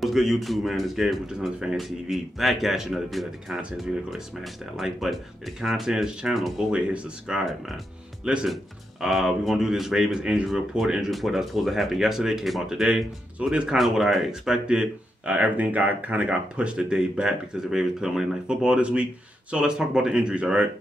What's good, YouTube, man? It's Gabe with Just Another Fan TV. Back at you another video. Like the content video, go ahead and smash that like button. The content this channel, go ahead and hit subscribe, man. Listen, uh, we're gonna do this Ravens injury report. Injury report that was supposed to happen yesterday came out today, so it is kind of what I expected. Uh, everything got kind of got pushed a day back because the Ravens play Monday Night Football this week. So let's talk about the injuries. All right,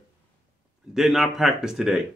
did not practice today.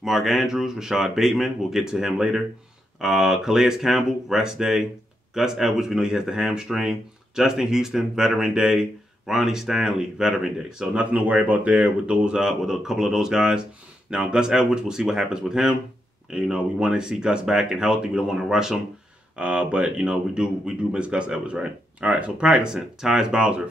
Mark Andrews, Rashod Bateman, we'll get to him later. Uh, Calais Campbell, rest day. Gus Edwards, we know he has the hamstring. Justin Houston, veteran day. Ronnie Stanley, veteran day. So nothing to worry about there with those uh, with a couple of those guys. Now Gus Edwards, we'll see what happens with him. You know, we want to see Gus back and healthy. We don't want to rush him. Uh, but you know, we do we do miss Gus Edwards, right? All right, so practicing. Tyus Bowser,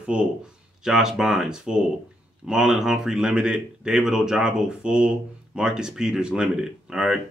full. Josh Bynes, full. Marlon Humphrey, limited. David Ojabo, full. Marcus Peters, limited. All right.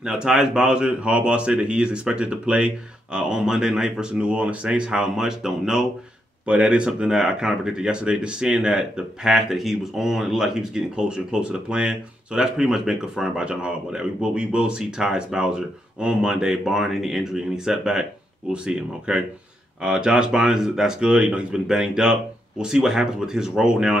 Now, Tyus Bowser, Harbaugh said that he is expected to play uh, on Monday night versus New Orleans Saints. How much? Don't know. But that is something that I kind of predicted yesterday. Just seeing that the path that he was on, like he was getting closer and closer to the plan. So that's pretty much been confirmed by John Harbaugh. That we will we will see Tyus Bowser on Monday, barring any injury, and any setback. We'll see him. Okay. Uh, Josh Bynes, that's good. You know he's been banged up. We'll see what happens with his role now.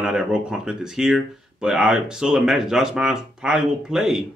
Now that Roquan Smith is here, but I still imagine Josh Bynes probably will play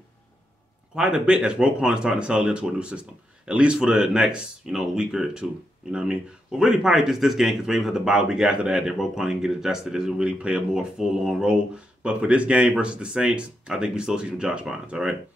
quite a bit as Roquan is starting to settle into a new system, at least for the next, you know, week or two. You know what I mean? Well, really probably just this game because Ravens have the bye week after that. Then Roquan can get adjusted it really play a more full-on role. But for this game versus the Saints, I think we still see some Josh Bynes. All right.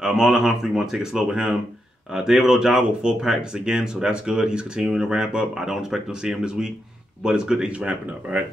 Uh, Marlon Humphrey, want to take it slow with him. Uh, David Ojabo full practice again, so that's good. He's continuing to ramp up. I don't expect to see him this week, but it's good that he's ramping up. All right.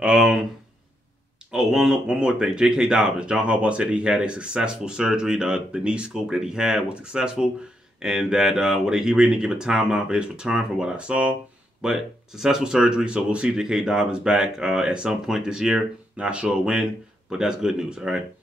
Um, Oh, one one more thing. J.K. Dobbins. John Harbaugh said he had a successful surgery. The, the knee scope that he had was successful, and that uh, what he really didn't give a timeline for his return from what I saw. But successful surgery, so we'll see J.K. Dobbins back uh, at some point this year. Not sure when, but that's good news. All right,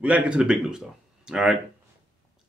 we gotta get to the big news though. All right,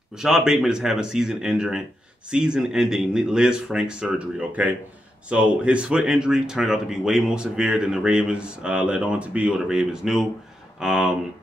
Rashod Bateman is having season ending season ending Lisfranc surgery. Okay. So his foot injury turned out to be way more severe than the Ravens uh, led on to be, or the Ravens knew. Um,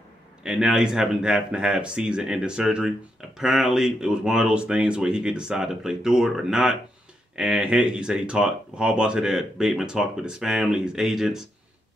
and now he's having to have to have season-ending surgery. Apparently, it was one of those things where he could decide to play through it or not. And he, he said he talked. Harbaugh said that Bateman talked with his family, his agents,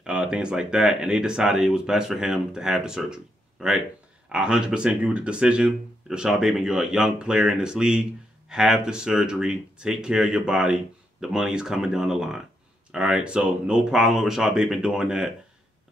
uh, things like that, and they decided it was best for him to have the surgery. Right? I 100% agree with the decision. Rashod Bateman, you're a young player in this league. Have the surgery. Take care of your body the money is coming down the line. All right, so no problem with Rashod Bateman doing that.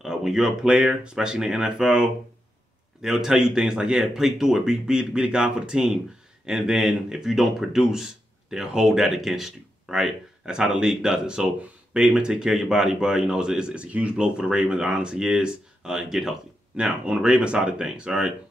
Uh, when you're a player, especially in the NFL, they'll tell you things like, "Yeah, play through it, be, be be the guy for the team." And then if you don't produce, they'll hold that against you. Right? That's how the league does it. So Bateman, take care of your body, bro. You know, it's, it's, it's a huge blow for the Ravens. Honestly, is uh, and get healthy. Now on the Ravens side of things, all right.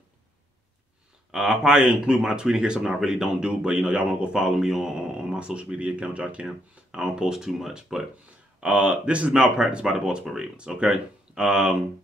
Uh, I'll probably include my tweeting here, something I really don't do, but you know, y'all want to go follow me on, on, on, my social media account, y'all can. I don't post too much, but uh, this is malpractice by the Baltimore Ravens, okay? Um,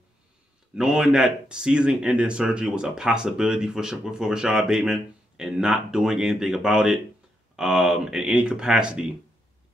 knowing that season-ending surgery was a possibility for, for Rashod Bateman and not doing anything about it um, in any capacity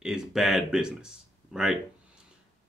is bad business, right?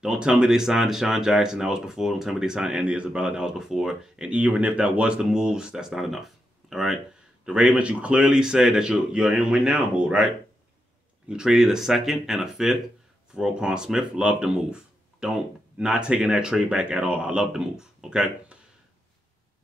Don't tell me they signed DeSean Jackson, that was before. Don't tell me they signed Andy Isabella, that was before. And even if that was the moves, that's not enough. All right. The Ravens, you clearly said that you're, you're in win now mode, right? You traded a second and a fifth for Roquan Smith. Love the move. Don't not taking that trade back at all. I love the move. Okay.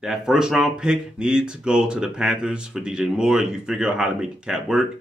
That first round pick needed to go to the Panthers for DJ Moore. You figure out how to make the cap work.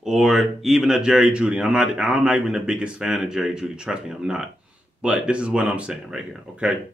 Or even a Jerry Jeudy. I'm not I'm not even the biggest fan of Jerry Jeudy. Trust me, I'm not. But this is what I'm saying right here, okay?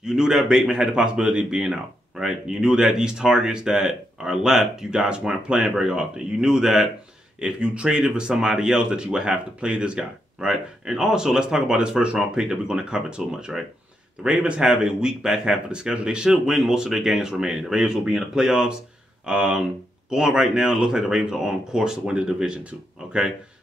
You knew that Bateman had the possibility of being out right? You knew that these targets that are left, you guys weren't playing very often. You knew that if you traded for somebody else, that you would have to play this guy, right? And also, let's talk about this first round pick that we're going to cover so much, right? The Ravens have a weak back half of the schedule. They should win most of their games remaining. The Ravens will be in the playoffs. Um, going right now, it looks like the Ravens are on course to win the division too. Okay,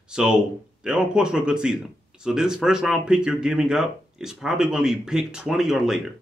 so they're on course for a good season. So this first round pick you're giving up is probably going to be pick 20 or later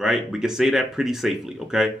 right? We can say that pretty safely, okay?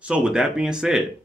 So with that being said,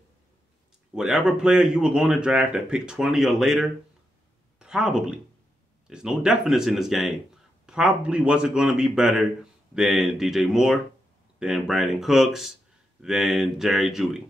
whatever player you were going to draft at pick 20 or later, probably, there's no definites in this game, probably wasn't going to be better than DJ Moore, than Brandin Cooks, than Jerry Jeudy,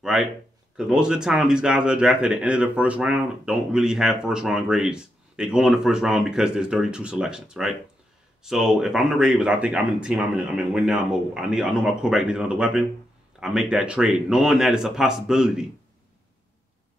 right? Because most of the time, these guys that are drafted at the end of the first round don't really have first round grades. They go in the first round because there's 32 selections, right? So if I'm the Ravens, I think I'm in the team. I'm in. I'm in win now mode. I need. I know my quarterback needs another weapon. I make that trade, knowing that it's a possibility.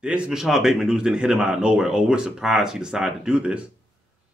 This Rashod Bateman news didn't hit him out of nowhere. Oh, we're surprised he decided to do this.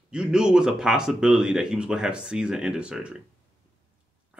You knew it was a possibility that he was going to have season-ending surgery.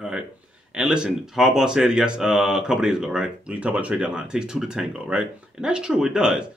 All right. And listen, Harbaugh said yes uh, a couple days ago, right? When you talk about trade deadline, it takes two to tango, right? And that's true, it does.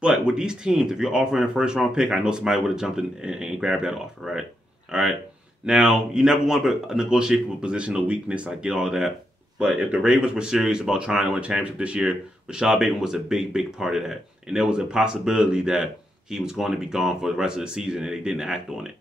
But with these teams, if you're offering a first round pick, I know somebody would have jumped in and, and grabbed that offer, right? All right. Now, you never want to negotiate from a position of weakness. I get all that. But if the Ravens were serious about trying to win a championship this year, Rashod Bateman was a big, big part of that. And there was a possibility that he was going to be gone for the rest of the season, and they didn't act on it.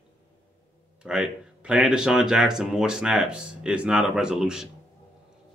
Right? Playing DeSean Jackson more snaps is not a resolution.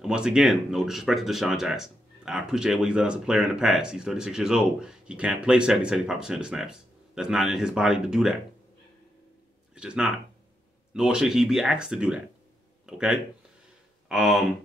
And once again, no disrespect to DeSean Jackson. I appreciate what he's done as a player in the past. He's 36 years old. He can't play 70, 75% of the snaps. That's not in his body to do that. It's just not. Nor should he be asked to do that. Okay? Um,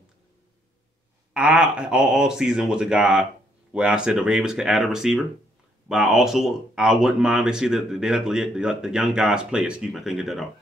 I all, all season was a guy where I said the Ravens could add a receiver, but I also I wouldn't mind they see that they let the, let the young guys play. Excuse me, I couldn't get that out.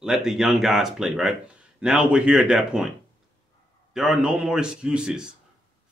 Let the young guys play. Right now we're here at that point. There are no more excuses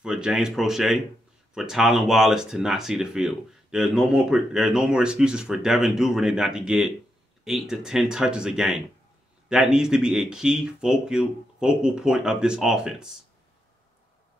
for James Proche, for Tylan Wallace to not see the field. There's no more there's no more excuses for Devin Duvernay not to get eight to ten touches a game. That needs to be a key focal focal point of this offense.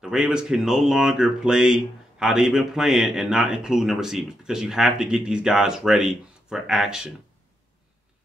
The Ravens can no longer play how they've been playing and not including the receivers because you have to get these guys ready for action.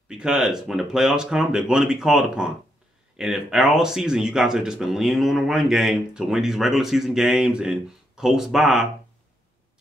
Because when the playoffs come, they're going to be called upon. And if all season you guys have just been leaning on the run game to win these regular season games and coast by,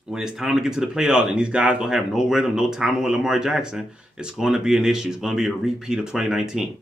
when it's time to get to the playoffs and these guys don't have no rhythm, no timing with Lamar Jackson, it's going to be an issue. It's going to be a repeat of 2019.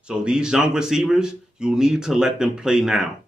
So these young receivers, you need to let them play now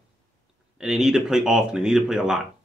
and they need to play often. They need to play a lot.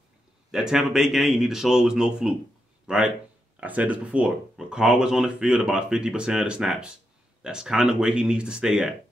That Tampa Bay game, you need to show it was no fluke, right? I said this before. Ricard was on the field about 50% of the snaps. That's kind of where he needs to stay at.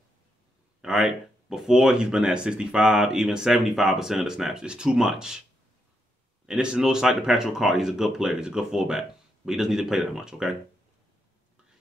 All right. Before he's been at 65, even 75% of the snaps. It's too much. And this is no slight to Patrick Ricard. He's a good player. He's a good fullback. But he doesn't need to play that much, okay?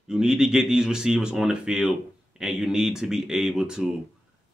You need to get these receivers on the field, and you need to be able to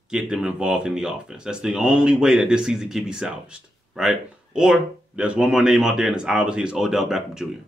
get them involved in the offense. That's the only way that this season can be salvaged, right? Or there's one more name out there, and it's obviously it's Odell Beckham Jr.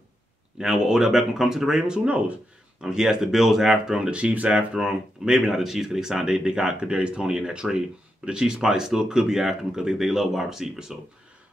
Now, will Odell Beckham come to the Ravens? Who knows? Um, he has the Bills after him, the Chiefs after him. Maybe not the Chiefs because they signed they, they got Kadarius Toney in that trade, but the Chiefs probably still could be after him because they, they love wide receivers. So,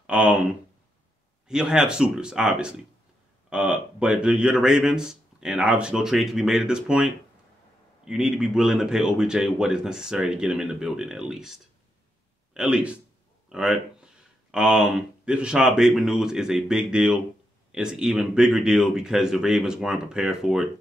um, he'll have suitors, obviously. Uh, but if you're the Ravens, and obviously no trade can be made at this point, you need to be willing to pay OBJ what is necessary to get him in the building at least. At least. All right. Um, this Rashod Bateman news is a big deal. It's an even bigger deal because the Ravens weren't prepared for it.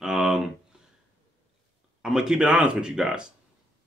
Um, I'm gonna keep it honest with you guys.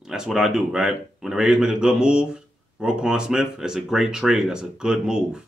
That's what I do, right? When the Ravens make a good move, Roquan Smith, that's a great trade. That's a good move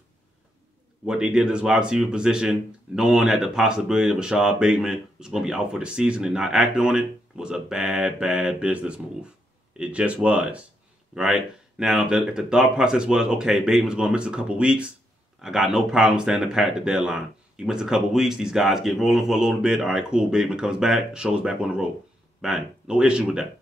what they did this wide receiver position, knowing that the possibility of Rashod Bateman was going to be out for the season and not acting on it, was a bad, bad business move. It just was, right? Now, if the, if the thought process was, okay, Bateman's going to miss a couple weeks, I got no problem standing pat at the deadline. He missed a couple weeks. These guys get rolling for a little bit. All right, cool. Bateman comes back, shows back on the road. Bang. No issue with that.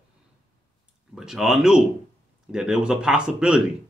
But y'all knew that there was a possibility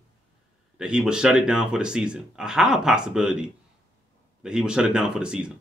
that he would shut it down for the season. A high possibility that he would shut it down for the season.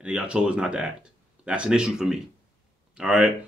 And y'all chose not to act. That's an issue for me. All right.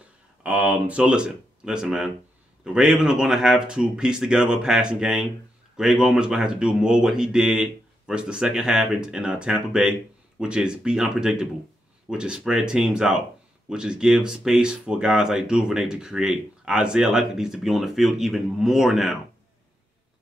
Um, so listen, listen, man. The Ravens are going to have to piece together a passing game. Greg Roman's going to have to do more what he did versus the second half in, in uh, Tampa Bay, which is be unpredictable, which is spread teams out, which is give space for guys like Duvernay to create. Isaiah Likely needs to be on the field even more now.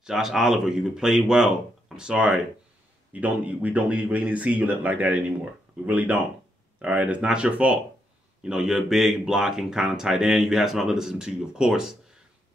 Josh Oliver, you played well. I'm sorry. You don't. We don't really need to see you like that anymore. We really don't. All right, it's not your fault. You know, you're a big blocking kind of tight end. You have some listen to you, of course,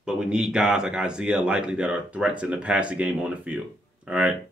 but we need guys like Isaiah Likely that are threats in the passing game on the field. All right.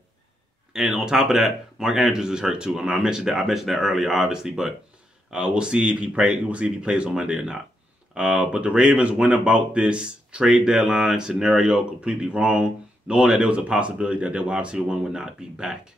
And on top of that, Mark Andrews is hurt too. I mean, I mentioned that. I mentioned that earlier, obviously, but uh, we'll see if he play. We'll see if he plays on Monday or not. Uh, but the Ravens went about this trade deadline scenario completely wrong. knowing that there was a possibility that their wide receiver one would not be back.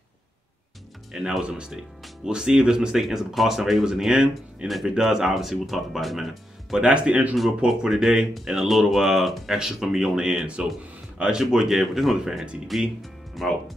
And that was a mistake. We'll see if this mistake ends up costing the Ravens in the end. And if it does, obviously we'll talk about it, man. But that's the injury report for today and a little uh, extra for me on the end. So uh, it's your boy Gabe. With this is Fan TV. I'm out.